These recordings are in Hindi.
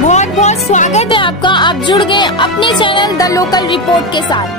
बहुत बहुत स्वागत है आपका। आप जुड़ गए अपने चैनल द लोकल रिपोर्ट के साथ।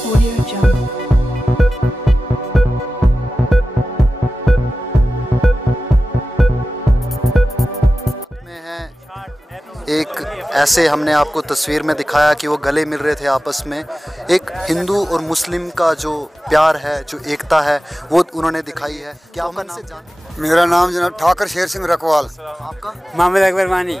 एक ऐसे हमने आपको तस्वीर में दिखाया कि वो गले मिल रहे थे आपस में। एक हिंदू और मुस्लिम का जो प्यार है जो एकता है वो उन्होंने दिखाई है। क्या आपका नाम जान मेरा नाम जनाब ठाकर शेर सिंह रकवाल आपका? मोहम्मद अकबर वानी।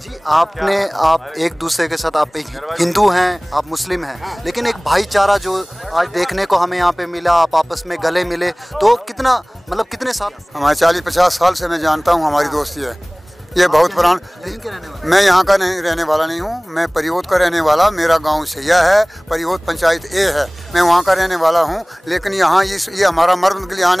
जी आपने आप एक दूसरे के साथ आप एक हिंदू हैं आप मुस्लिम हैं लेकिन एक भाईचारा जो आज देखने को हमें यहाँ पे मिला आप आपस में गले मिले तो कितना मतलब कितने साल हमारे चालीस पचास साल से मैं जानता हूँ हमारी दोस्ती है। ये बहुत पुरान रहने वाले। मैं यहाँ का नहीं रहने वाला नहीं हूँ। मैं परियोत का रहने वाला मेरा गाँव सैया है परियोत पंचायत ए है। मैं वहाँ का रहने वाला हूँ लेकिन यहाँ इस ये हमारा मर्द गलियान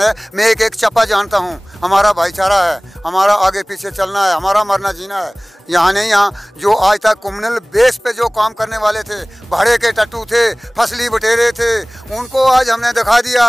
है। मैं एक एक चप्पा जानता हूँ। हमारा भाईचारा है हमारा आगे पीछे चलना है हमारा मरना जीना है। यहाँ नहीं यहाँ जो आज तक कम्युनल बेस पे जो काम करने वाले थे भाड़े के टट्टू थे फसली बटेरे थे उनको आज हमने दिखा दिया।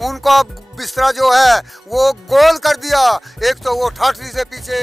उनका बिस्तरा जो है वो गोल कर दिया। एक तो वो ठाठरी से पीछे